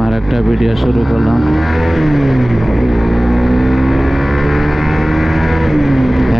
হেমার একটা ভিডিও শুরু করলাম।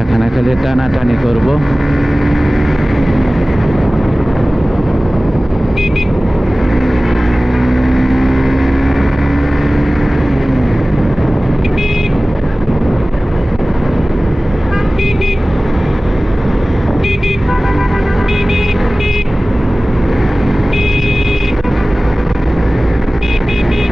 এখানে খালি টানাটানি করব।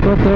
কত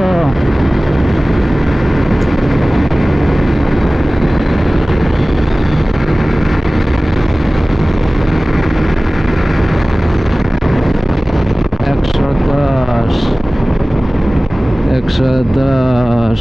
একশো দশ একশো দশ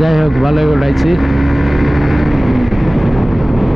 যাই হোক ভালোই উঠাইছি।